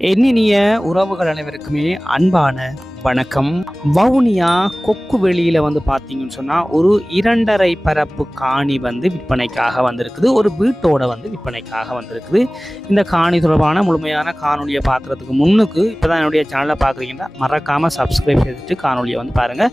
எண்ணினிய உறவுகள் அனைவருக்குமே அன்பான வணக்கம். வவுனியா கொக்கு வெளியில வந்து பார்த்தீங்கன்னு சொன்னா ஒரு இரண்டரை பரப்பு காணி வந்து விற்பனைக்காக வந்திருக்குது. ஒரு வீட்டோட வந்து விற்பனைக்காக வந்திருக்குது. இந்த காணி தொடர்பான முழுமையான காணொலியை பார்க்கறதுக்கு முன்னுக்கு இப்போ தான் என்னுடைய சேனலை பார்க்குறீங்கன்னா மறக்காம சப்ஸ்கிரைப் செய்துட்டு காணொலியை வந்து பாருங்க.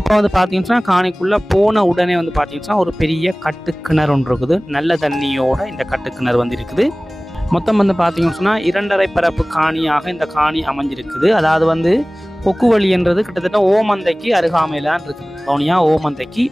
இப்போ வந்து பார்த்தீங்கன்னு காணிக்குள்ளே காணிக்குள்ள போன உடனே வந்து பார்த்தீங்கன்னா ஒரு பெரிய கட்டுக்கிணறு ஒன்று இருக்குது. நல்ல தண்ணியோட இந்த கட்டுக்கிணறு வந்து இருக்குது. மொத்தம் வந்து பார்த்தீங்கன்னு சொன்னால் இரண்டரை பரப்பு காணியாக இந்த காணி அமைஞ்சிருக்குது. அதாவது வந்து கொக்குவழின்றது கிட்டத்தட்ட ஓமந்தைக்கு அருகாமையில் தான் இருக்குது. வவுனியா ஓமந்தைக்கு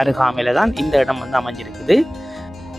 அருகாமையில் தான் இந்த இடம் வந்து அமைஞ்சிருக்குது.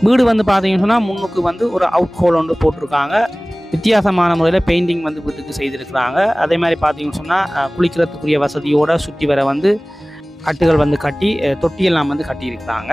வீடு வந்து பார்த்தீங்கன்னு சொன்னால் முன்னுக்கு வந்து ஒரு அவுட் ஹோல் ஒன்று போட்டிருக்காங்க. வித்தியாசமான முறையில் பெயிண்டிங் வந்து வீட்டுக்கு செய்திருக்கிறாங்க. அதே மாதிரி பார்த்தீங்கன்னு சொன்னால் குளிக்கிறதுக்குரிய வசதியோடு சுற்றி வர வந்து கட்டுகள் வந்து கட்டி தொட்டியெல்லாம் வந்து கட்டியிருக்கிறாங்க.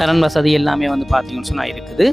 கரண்ட் வசதி எல்லாமே வந்து பார்த்தீங்கன்னு சொன்னால் இருக்குது.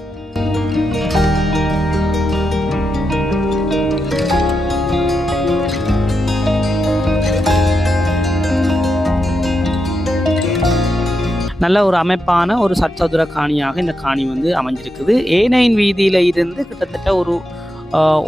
நல்ல ஒரு அமைப்பான ஒரு சட்சதுர காணியாக இந்த காணி வந்து அமைஞ்சிருக்குது. ஏனையின் வீதியில இருந்து கிட்டத்தட்ட ஒரு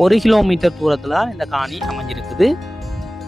ஒரு கிலோமீட்டர் தூரத்தில் தான் இந்த காணி அமைஞ்சிருக்குது.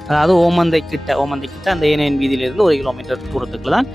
அதாவது ஓமந்தை கிட்ட ஓமந்தை கிட்ட அந்த ஏனைன் வீதியிலிருந்து ஒரு கிலோமீட்டர் தூரத்துக்குள்ள தான்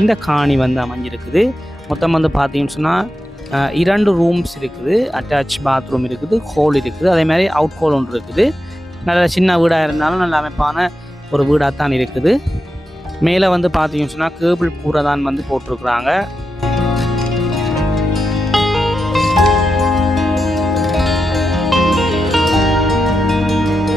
இந்த காணி வந்து அமைஞ்சிருக்குது. மொத்தம் வந்து பார்த்தீங்கன்னு சொன்னால் இரண்டு ரூம்ஸ் இருக்குது. அட்டாச் பாத்ரூம் இருக்குது ஹோல் இருக்குது. அதே மாதிரி அவுட் ஹோல் ஒன்று இருக்குது. நல்ல சின்ன வீடாக இருந்தாலும் நல்ல அமைப்பான ஒரு வீடாக தான் இருக்குது. மேலே வந்து பார்த்தீங்கன்னு சொன்னால் கேபிள் கூரை தான் வந்து போட்டிருக்கிறாங்க.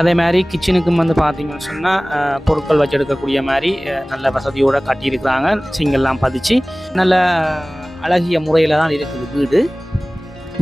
அதே மாதிரி கிச்சனுக்கும் வந்து பார்த்தீங்கன்னு சொன்னால் பொருட்கள் வச்சு எடுக்கக்கூடிய மாதிரி நல்ல வசதியோடு கட்டியிருக்கிறாங்க. சிங்கெல்லாம் பதிச்சு நல்ல அழகிய முறையில் தான் இருக்குது வீடு.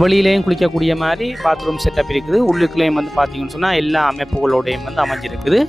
வெளியிலேயும் குளிக்கக்கூடிய மாதிரி பாத்ரூம் செட்டப் இருக்குது. உள்ளுக்குள்ளேயும் வந்து பார்த்தீங்கன்னு சொன்னால் எல்லா அமைப்புகளோடையும் வந்து அமைஞ்சிருக்குது.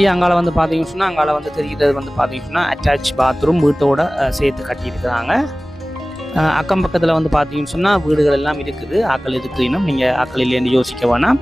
அப்படியே அங்கால வந்து பார்த்தீங்கன்னு சொன்னால் அங்கால வந்து தெரிகிறது வந்து பார்த்தீங்கன்னு சொன்னால் அட்டாச் பாத்ரூம் வீட்டோட சேர்த்து கட்டியிருக்கிறாங்க. அக்கம் பக்கத்தில் வந்து பார்த்தீங்கன்னு சொன்னால் வீடுகள் எல்லாம் இருக்குது. ஆக்கள் இருக்குன்னு நீங்கள் ஆக்கள் இல்லைன்னு யோசிக்க வேணாம்.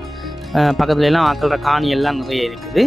பக்கத்துல எல்லாம் ஆக்களோட காணி எல்லாம் நிறைய இருக்குது.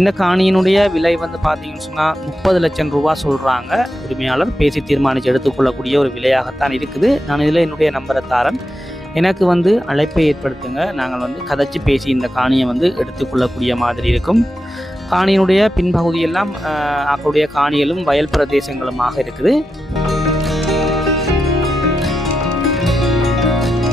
இந்த காணியினுடைய விலை வந்து பார்த்தீங்கன்னு சொன்னால் முப்பது லட்சம் ரூபா சொல்கிறாங்க உரிமையாளர் பேசி தீர்மானித்து எடுத்துக்கொள்ளக்கூடிய ஒரு விலையாகத்தான் இருக்குது. நான் இதில் என்னுடைய நம்பரை தாரன் எனக்கு வந்து அழைப்பை ஏற்படுத்துங்க. நாங்கள் வந்து கதைச்சு பேசி இந்த காணியை வந்து எடுத்துக்கொள்ளக்கூடிய மாதிரி இருக்கும். காணியினுடைய பின்பகுதியெல்லாம் அவருடைய காணிகளும் வயல் பிரதேசங்களுமாக இருக்குது.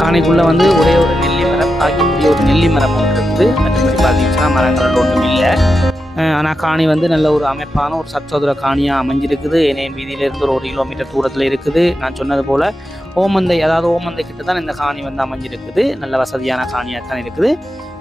காணிக்குள்ளே வந்து ஒரே ஒரு நெல்லி மரம் காய்க்கக்கூடிய ஒரு நெல்லி மரம் ஒன்று இருக்குது. மற்றபடி பார்த்தீங்கன்னா மரங்கள் ஒன்று ஆனால் காணி வந்து நல்ல ஒரு அமைப்பான ஒரு சத்சோதர காணியாக அமைஞ்சிருக்குது. இணையன் வீதியிலிருந்து ஒரு ஒரு கிலோமீட்டர் தூரத்தில் இருக்குது. நான் சொன்னது போல் ஓமந்தை அதாவது ஓமந்தை கிட்ட தான் இந்த காணி வந்து அமைஞ்சிருக்குது. நல்ல வசதியான காணியாக தான் இருக்குது.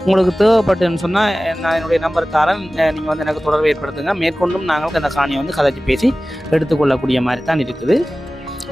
உங்களுக்கு தேவைப்பட்டுன்னு சொன்னால் நான் என்னுடைய நம்பர் தரேன். நீங்கள் வந்து எனக்கு தொடர்பு ஏற்படுத்துங்க. மேற்கொண்டும் நாங்கள் அந்த காணியை வந்து கதைச்சி பேசி எடுத்துக்கொள்ளக்கூடிய மாதிரி தான் இருக்குது.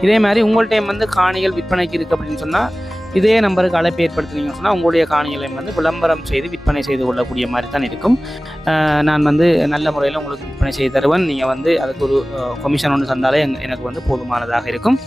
இதே மாதிரி உங்கள்கிட்ட வந்து காணிகள் விற்பனைக்கு இருக்குது அப்படின்னு சொன்னால் இதே நம்பருக்கு அழைப்பு ஏற்படுத்தினீங்கன்னு சொன்னால் உங்களுடைய காணிகளை வந்து விளம்பரம் செய்து விற்பனை செய்து கொள்ளக்கூடிய மாதிரி தான் இருக்கும். நான் வந்து நல்ல முறையில் உங்களுக்கு விற்பனை செய்து தருவேன். நீங்கள் வந்து அதுக்கு ஒரு கொமிஷன் ஒன்று தந்தாலே எனக்கு வந்து போதுமானதாக இருக்கும்.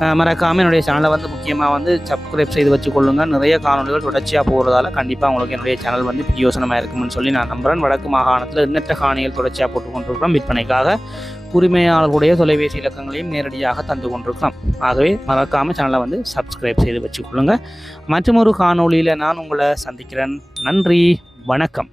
மறக்காமல் என்னுடைய சேனலை வந்து முக்கியமாக வந்து சப்ஸ்கிரைப் செய்து வச்சுக்கொள்ளுங்கள் நிறைய காணொலிகள் தொடர்ச்சியாக போகிறதால கண்டிப்பாக உங்களுக்கு என்னுடைய சேனல் வந்து பிரயோசனமாக இருக்கும்னு சொல்லி நான் நம்புகிறேன் வடக்கு மாகாணத்தில் எண்ணற்ற காணிகள் தொடர்ச்சியாக போட்டு கொண்டிருக்கிறோம். விற்பனைக்காக உரிமையாளர்களுடைய தொலைபேசி இலக்கங்களையும் நேரடியாக தந்து கொண்டிருக்கலாம் ஆகவே மறக்காமல் சேனலை வந்து சப்ஸ்கிரைப் செய்து வச்சுக்கொள்ளுங்க. மற்றும் ஒரு காணொளியில் நான் உங்களை சந்திக்கிறேன். நன்றி. வணக்கம்.